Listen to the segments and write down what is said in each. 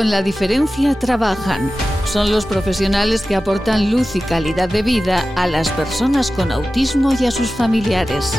con la diferencia trabajan. Son los profesionales que aportan luz y calidad de vida a las personas con autismo y a sus familiares.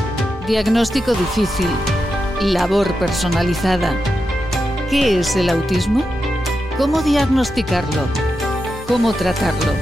Diagnóstico difícil. Labor personalizada. ¿Qué es el autismo? ¿Cómo diagnosticarlo? ¿Cómo tratarlo?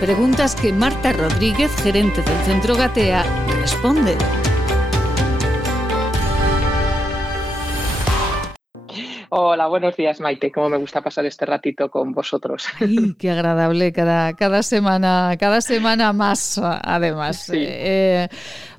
Preguntas que Marta Rodríguez, gerente del Centro Gatea, responde. Hola, buenos días Maite. ¿Cómo me gusta pasar este ratito con vosotros? Ay, qué agradable cada, cada semana, cada semana más, además. Eh,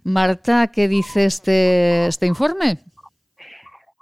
Marta, ¿qué dice este, este informe?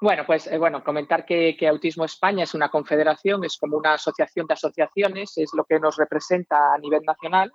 Bueno, pues eh, bueno, comentar que, Autismo España es una confederación, es como una asociación de asociaciones, es lo que nos representa a nivel nacional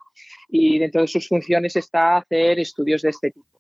y dentro de sus funciones está hacer estudios de este tipo.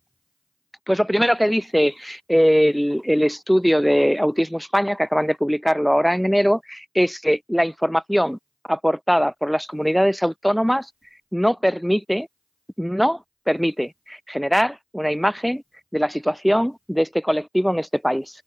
Pues lo primero que dice el, estudio de Autismo España, que acaban de publicarlo ahora en enero, es que la información aportada por las comunidades autónomas no permite, no permite generar una imagen de la situación de este colectivo en este país.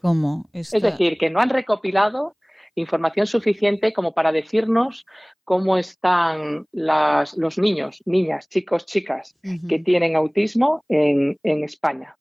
¿Cómo? Es decir, que no han recopilado información suficiente como para decirnos cómo están los niños, niñas, chicos, chicas que tienen autismo en, España.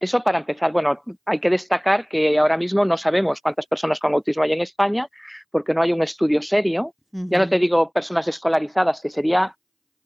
Eso para empezar. Bueno, hay que destacar que ahora mismo no sabemos cuántas personas con autismo hay en España porque no hay un estudio serio. Ya no te digo personas escolarizadas, que sería,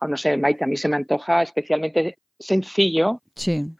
ah, no sé, Maite, a mí se me antoja especialmente sencillo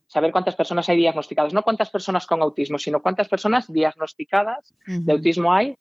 saber cuántas personas hay diagnosticadas. No cuántas personas con autismo, sino cuántas personas diagnosticadas de autismo hay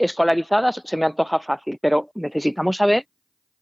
escolarizadas se me antoja fácil, pero necesitamos saber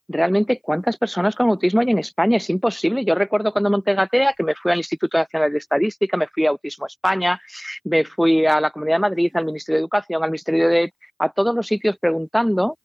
realmente cuántas personas con autismo hay en España. Es imposible. Yo recuerdo cuando monté Gatea que me fui al Instituto Nacional de Estadística, me fui a Autismo España, me fui a la Comunidad de Madrid, al Ministerio de Educación, al Ministerio de... a todos los sitios preguntando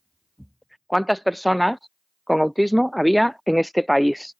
cuántas personas con autismo había en este país.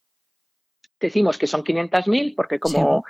Decimos que son 500.000 porque como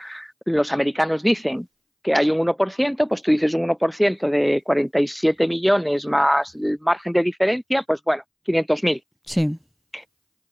los americanos dicen que hay un 1%, pues tú dices un 1% de 47 millones más el margen de diferencia, pues bueno, 500.000. Sí.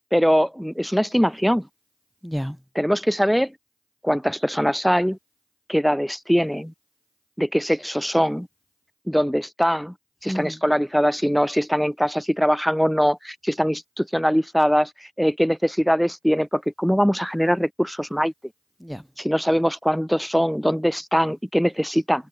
Pero es una estimación. Ya. Tenemos que saber cuántas personas hay, qué edades tienen, de qué sexo son, dónde están, si están mm. escolarizadas, si no, si están en casa, si trabajan o no, si están institucionalizadas, eh, qué necesidades tienen, porque ¿cómo vamos a generar recursos, Maite? Si no sabemos cuántos son, dónde están y qué necesitan.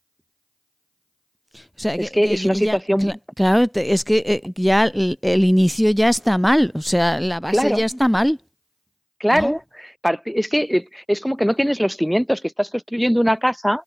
es que, es una situación. claro, es que eh, ya el, inicio ya está mal, o sea, la base ya está mal. Claro, es que eh, es como que no tienes los cimientos, que estás construyendo una casa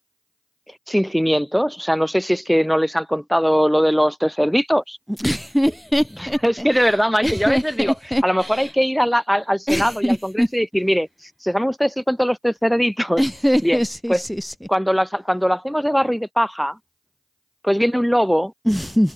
sin cimientos. O sea, no sé si es que no les han contado lo de los tres cerditos. es que de verdad, María, yo a veces digo, a lo mejor hay que ir al, Senado y al Congreso y decir, mire, ¿se saben ustedes el cuento de los tres cerditos? Bien, pues Cuando, cuando lo hacemos de barro y de paja, pues viene un lobo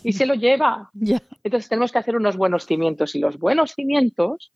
y se lo lleva. Entonces tenemos que hacer unos buenos cimientos y los buenos cimientos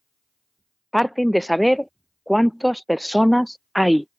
parten de saber cuántas personas hay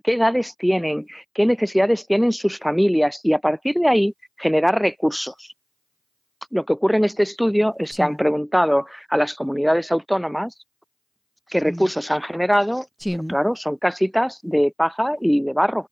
qué edades tienen, qué necesidades tienen sus familias y a partir de ahí generar recursos. Lo que ocurre en este estudio es que han preguntado a las comunidades autónomas qué recursos han generado. claro, son casitas de paja y de barro.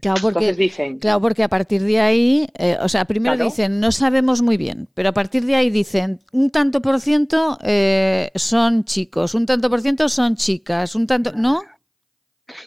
Claro, porque, dicen, claro, porque a partir de ahí, eh, o sea, primero dicen, no sabemos muy bien, pero a partir de ahí dicen, un tanto por ciento eh, son chicos, un tanto por ciento son chicas, un tanto, ¿no?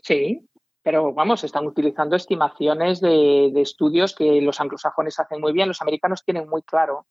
Sí, pero vamos, están utilizando estimaciones de, estudios que los anglosajones hacen muy bien, los americanos tienen muy claro.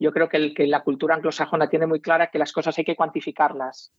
Yo creo que, la cultura anglosajona tiene muy clara que las cosas hay que cuantificarlas.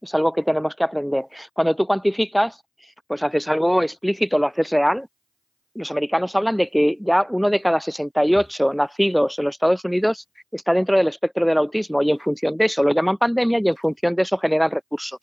Es algo que tenemos que aprender. Cuando tú cuantificas, pues haces algo explícito, lo haces real. Los americanos hablan de que ya uno de cada 68 nacidos en los Estados Unidos está dentro del espectro del autismo y en función de eso lo llaman pandemia y en función de eso generan recursos.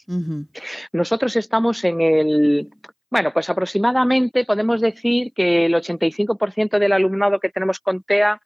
Nosotros estamos en el bueno, pues aproximadamente podemos decir que el 85% del alumnado que tenemos con TEA,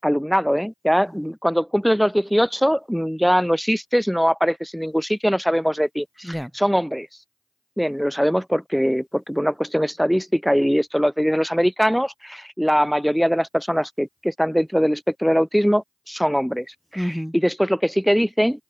alumnado, ¿eh? ya cuando cumples los 18 ya no existes, no apareces en ningún sitio, no sabemos de ti. Son hombres. Bien, lo sabemos porque, porque por una cuestión estadística, y esto lo dicen los americanos, la mayoría de las personas que, están dentro del espectro del autismo son hombres. Y después lo que sí que dicen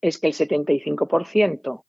es que el 75%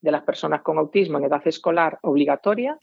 de las personas con autismo en edad escolar obligatoria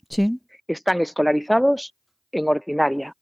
están escolarizados en ordinaria.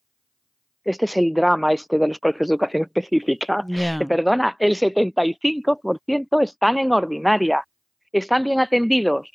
este es el drama este de los colegios de educación específica. perdona, el 75% están en ordinaria. ¿Están bien atendidos?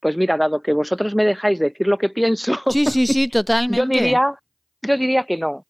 Pues mira, dado que vosotros me dejáis decir lo que pienso, sí, sí, sí, totalmente. yo diría, yo diría que no.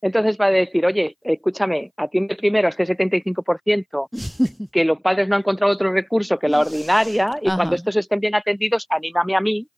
Entonces va a decir, oye, escúchame, atiende primero a este 75% que los padres no han encontrado otro recurso que la ordinaria y cuando estos estén bien atendidos, anímame a mí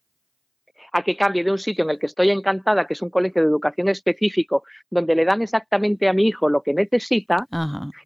a que cambie de un sitio en el que estoy encantada, que es un colegio de educación específico, donde le dan exactamente a mi hijo lo que necesita,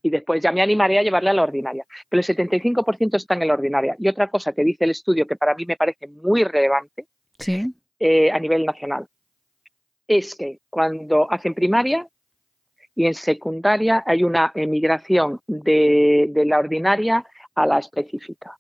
y después ya me animaré a llevarle a la ordinaria. Pero el 75% está en la ordinaria. Y otra cosa que dice el estudio, que para mí me parece muy relevante eh, a nivel nacional, es que cuando hacen primaria y en secundaria hay una emigración de, de la ordinaria a la específica.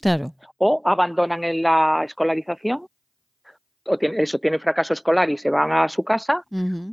Claro. O abandonan en la escolarización o tiene, eso, tienen fracaso escolar y se van a su casa,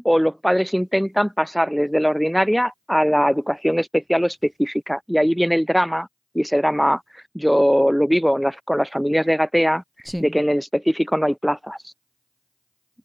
o los padres intentan pasarles de la ordinaria a la educación especial o específica. Y ahí viene el drama, y ese drama yo lo vivo con las familias de Gatea, de que en el específico no hay plazas.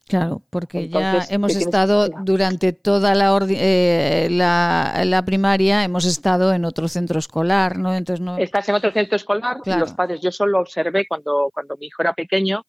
Claro, porque ya hemos estado durante toda la, eh, la, la, primaria, hemos estado en otro centro escolar, ¿no? Entonces no... Estás en otro centro escolar, los padres, yo solo observé cuando, cuando mi hijo era pequeño,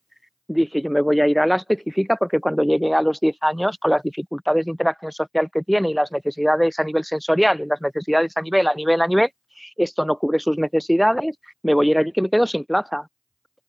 dije yo me voy a ir a la específica porque cuando llegue a los 10 años, con las dificultades de interacción social que tiene y las necesidades a nivel sensorial y las necesidades a nivel, a nivel, a nivel, esto no cubre sus necesidades, me voy a ir allí que me quedo sin plaza.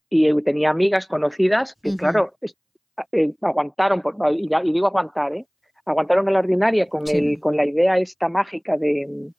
Y tenía amigas conocidas que, claro, eh, aguantaron, y, digo aguantar, ¿eh? aguantaron en la ordinaria con, el, con la idea esta mágica de,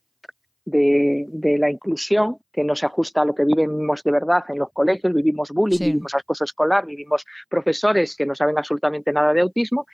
de, la inclusión, que no se ajusta a lo que vivimos de verdad en los colegios, vivimos bullying, vivimos acoso escolar, vivimos profesores que no saben absolutamente nada de autismo,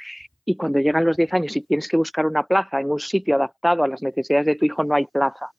y cuando llegan los 10 años y tienes que buscar una plaza en un sitio adaptado a las necesidades de tu hijo, no hay plaza.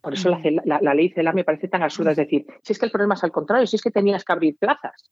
Por eso la, mm. ley CELAR me parece tan absurda, es decir, si es que el problema es al contrario, si es que tenías que abrir plazas.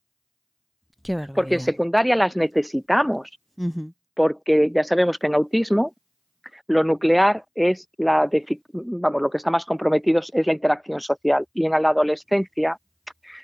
Porque en secundaria las necesitamos, porque ya sabemos que en autismo lo nuclear es la, vamos, lo que está más comprometido es la interacción social. Y en la adolescencia,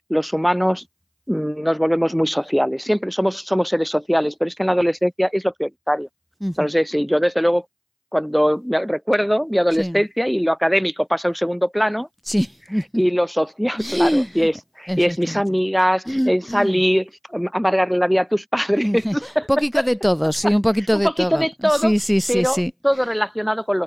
los humanos mm, nos volvemos muy sociales. Siempre somos, somos seres sociales, pero es que en la adolescencia es lo prioritario. Entonces, sí, yo desde luego cuando me recuerdo mi adolescencia y lo académico pasa a un segundo plano sí. y lo social, claro, y es y es mis amigas, es salir, amargarle la vida a tus padres. un poquito de todo, sí, un poquito, de, todo. de todo. Sí, sí, sí, sí. Todo relacionado con lo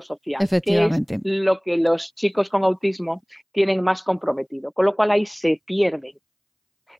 social. Efectivamente. Que es lo que los chicos con autismo tienen más comprometido. Con lo cual ahí se pierden,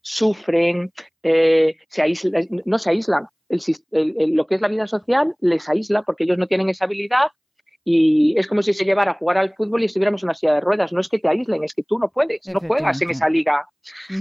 sufren, eh, se no se aíslan. lo que es la vida social les aísla porque ellos no tienen esa habilidad y es como si se llevara a jugar al fútbol y estuviéramos en una silla de ruedas. No es que te aíslen, es que tú no puedes, no juegas en esa liga.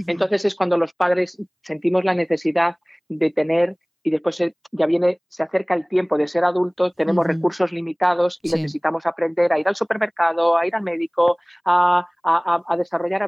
Entonces es cuando los padres sentimos la necesidad de tener y después ya viene, se acerca el tiempo de ser adultos, tenemos recursos limitados y necesitamos aprender a ir al supermercado, a ir al médico, a, a desarrollar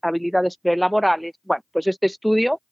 habilidades prelaborales. Bueno, pues este estudio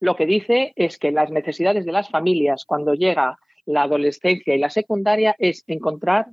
lo que dice es que las necesidades de las familias cuando llega la adolescencia y la secundaria es encontrar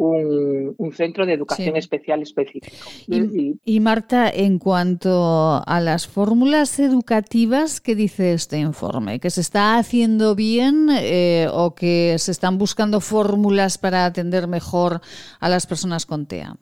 un, centro de educación especial específico. Y, Marta, en cuanto a las fórmulas educativas, ¿qué dice este informe? ¿Que se está haciendo bien eh, o que se están buscando fórmulas para atender mejor a las personas con TEA?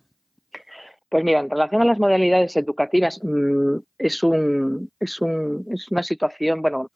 Pues mira, en relación a las modalidades educativas, mm, es, un, es, un, es una situación, bueno,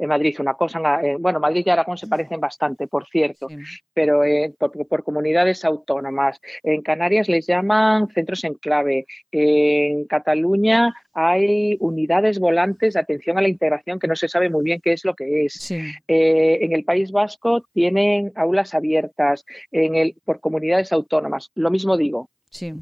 en Madrid una cosa, bueno, Madrid y Aragón se parecen bastante, por cierto, pero eh, por, comunidades autónomas. En Canarias les llaman centros en clave. En Cataluña hay unidades volantes de atención a la integración que no se sabe muy bien qué es lo que es. Eh, en el País Vasco tienen aulas abiertas en el, por comunidades autónomas. Lo mismo digo. Sí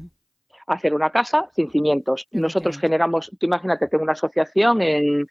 hacer una casa sin cimientos. Nosotros generamos, tú imagínate, tengo una asociación en,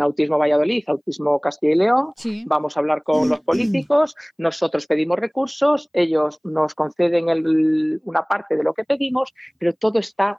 Autismo Valladolid, Autismo Castilla y León, vamos a hablar con los políticos, nosotros pedimos recursos, ellos nos conceden una parte de lo que pedimos, pero todo está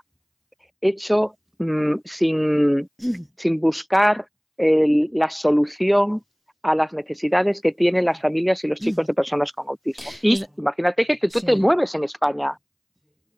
hecho mm, sin, sin, buscar la solución a las necesidades que tienen las familias y los chicos de personas con autismo. Y imagínate que tú te mueves en España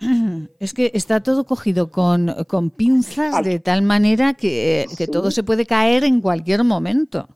es que está todo cogido con, pinzas de tal manera que, todo se puede caer en cualquier momento.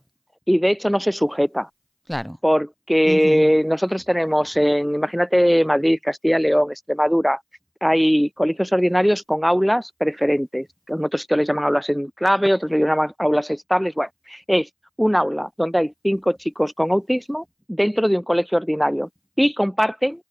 y de hecho no se sujeta. Claro. Porque nosotros tenemos en, imagínate, Madrid, Castilla, León, Extremadura, hay colegios ordinarios con aulas preferentes. En otros sitios les llaman aulas en clave, otros les llaman aulas estables. Bueno, es un aula donde hay cinco chicos con autismo dentro de un colegio ordinario y comparten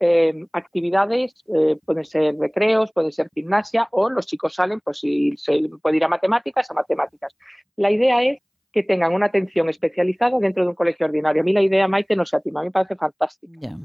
eh, actividades, eh, pueden ser recreos, puede ser gimnasia o los chicos salen, pues si se puede ir a matemáticas, a matemáticas. La idea es que tengan una atención especializada dentro de un colegio ordinario. A mí la idea, Maite, no se a mí me parece fantástica.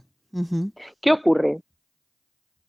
¿Qué ocurre?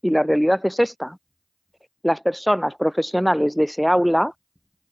Y la realidad es esta. Las personas profesionales de ese aula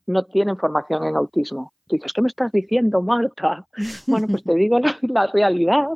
no tienen formación en autismo. Tú dices, ¿qué me estás diciendo, Marta? Bueno, pues te digo la, realidad,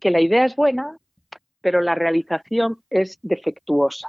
que la idea es buena, pero la realización es defectuosa.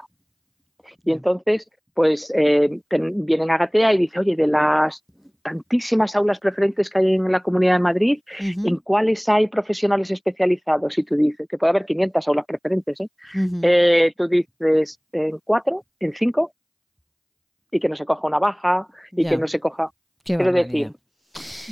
Y entonces, pues eh, vienen a Gatea y dice, oye, de las tantísimas aulas preferentes que hay en la Comunidad de Madrid, ¿en cuáles hay profesionales especializados? Y tú dices, que puede haber 500 aulas preferentes, ¿eh? Eh, tú dices, ¿en cuatro? ¿En cinco? Y que no se coja una baja y que no se coja... Quiero decir,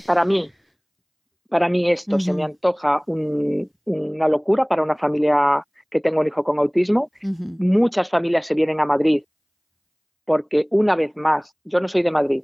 para mí, para mí esto se me antoja una locura para una familia que tenga un hijo con autismo. Muchas familias se vienen a Madrid porque una vez más, yo no soy de Madrid,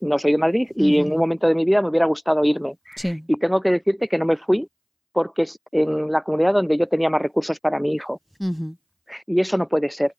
no soy de Madrid y en un momento de mi vida me hubiera gustado irme. Y tengo que decirte que no me fui porque es en la comunidad donde yo tenía más recursos para mi hijo. Y eso no puede ser.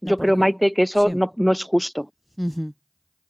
yo creo, Maite, que eso no, no, es justo.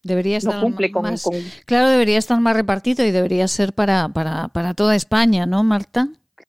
Debería estar más, Claro, debería estar más repartido y debería ser para, para, para, toda España, ¿no, Marta?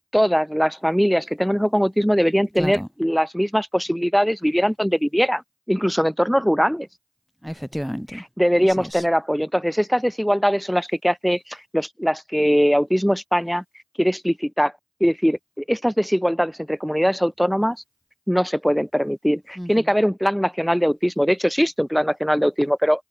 Todas las familias que tengan hijo con autismo deberían tener las mismas posibilidades, vivieran donde vivieran, incluso en entornos rurales. Efectivamente. Deberíamos tener apoyo. Entonces, estas desigualdades son las que, hace las que Autismo España quiere explicitar. Y decir, estas desigualdades entre comunidades autónomas no se pueden permitir. Tiene que haber un plan nacional de autismo. De hecho, existe un plan nacional de autismo, pero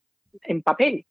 en papel.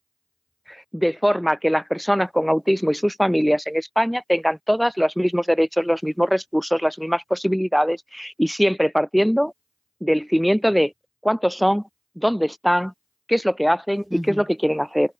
De forma que las personas con autismo y sus familias en España tengan todos los mismos derechos, los mismos recursos, las mismas posibilidades y siempre partiendo del cimiento de cuántos son, dónde están, qué es lo que hacen y qué es lo que quieren hacer.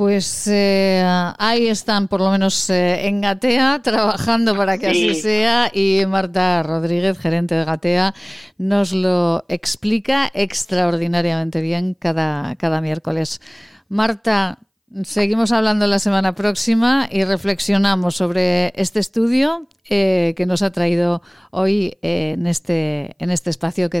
Pues eh, ahí están, por lo menos eh, en Gatea, trabajando para que así sea. Y Marta Rodríguez, gerente de Gatea, nos lo explica extraordinariamente bien cada, cada miércoles. Marta, Seguimos hablando la semana próxima y reflexionamos sobre este estudio eh, que nos ha traído hoy en, este, en este espacio que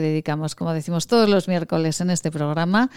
dedicamos, como decimos todos los miércoles en este programa,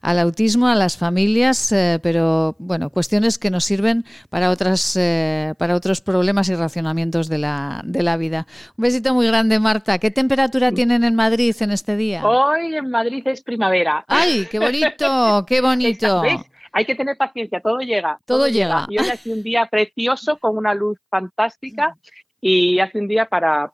al autismo, a las familias, eh, pero bueno, cuestiones que nos sirven para, otras, eh, para otros problemas y racionamientos de la, de la vida. Un besito muy grande, Marta. ¿Qué temperatura tienen en Madrid en este día? Hoy en Madrid es primavera. ¡Ay, qué bonito! ¡Qué bonito! hay que tener paciencia, todo llega. Todo, llega. Y hoy hace un día precioso con una luz fantástica y hace un día para,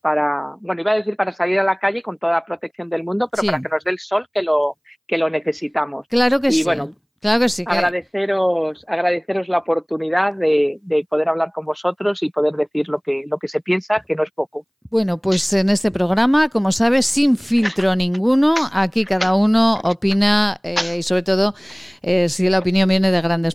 para, bueno, iba a decir para salir a la calle con toda la protección del mundo, pero para que nos dé el sol que lo, que lo necesitamos. Claro que y, sí. Bueno, Claro que sí. Agradeceros, agradeceros la oportunidad de, poder hablar con vosotros y poder decir lo que, lo que se piensa, que no es poco. Bueno, pues en este programa, como sabes, sin filtro ninguno, aquí cada uno opina eh, y sobre todo eh, si la opinión viene de grandes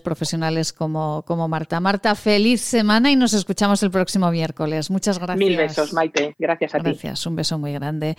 profesionales como, como Marta. Marta, feliz semana y nos escuchamos el próximo miércoles. Muchas gracias. Mil besos, Maite. Gracias a ti. Gracias, un beso muy grande.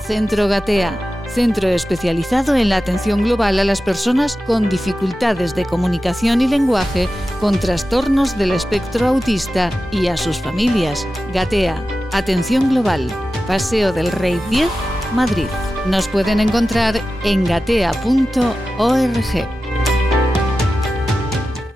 Centro Gatea centro especializado en la atención global a las personas con dificultades de comunicación y lenguaje, con trastornos del espectro autista y a sus familias. Gatea, Atención Global, Paseo del Rey 10, Madrid. Nos pueden encontrar en gatea.org.